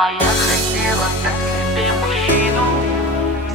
А я хотела так себе мужчину,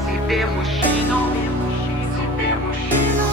себе мужчину, себе мужчину.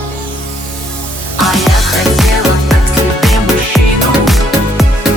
А я хотела так себе мужчину,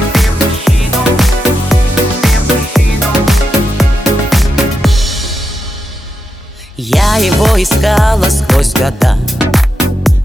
себе мужчину, себе мужчину. Я его искала сквозь года.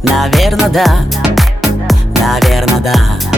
Наверно, да, наверно, да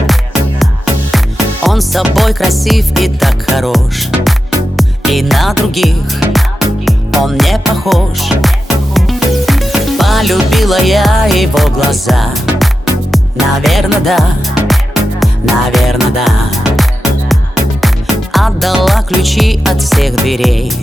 Он собой красив и так хорош. И на других он не похож. Полюбила я его глаза. Наверно, да, наверно, да. Отдала ключи от всех дверей.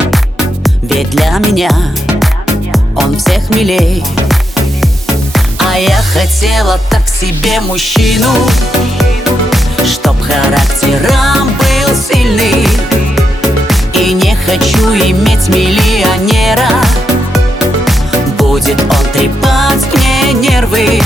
Ведь для меня он всех милей. А я хотела так себе мужчину Чтоб характером был сильный. И не хочу иметь миллионера. Будет он трепать мне нервы.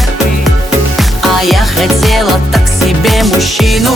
А я хотела так себе мужчину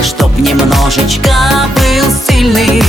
Чтоб немножечко был сильный.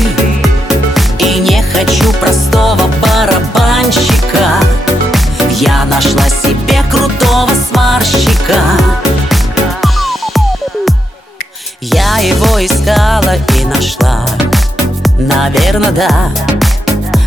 И не хочу простого барабанщика. Я нашла себе крутого сварщика Я его искала и нашла. Наверно, да,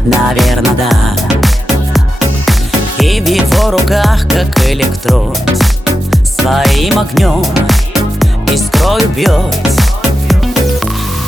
наверно, да. И в его руках, как электрод Своим огнем искрою бьет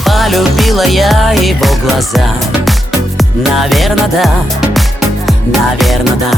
Полюбила я его глаза. Наверно, да, наверно, да.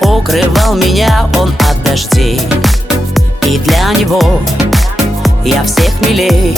Укрывал меня он от дождей. И для него милей.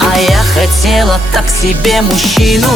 А я хотела так себе мужчину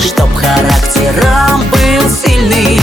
Чтоб характером был сильный.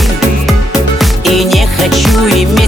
И не хочу иметь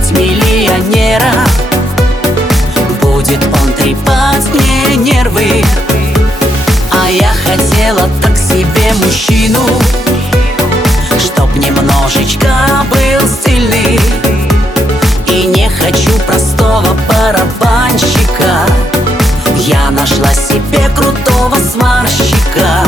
Я нашла себе крутого сварщика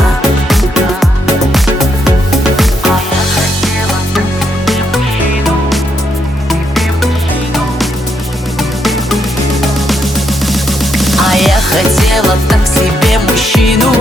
А я хотела так себе мужчину.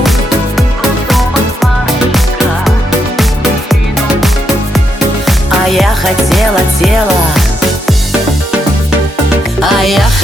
А я хотела так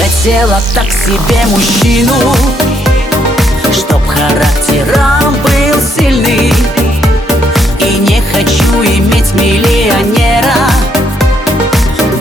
хотела так себе мужчину Чтоб характером был сильный. И не хочу иметь миллионера.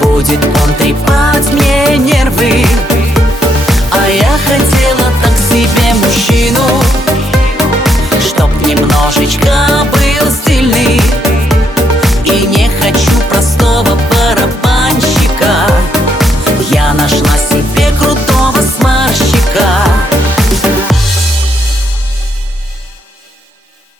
Будет он трепать мне нервы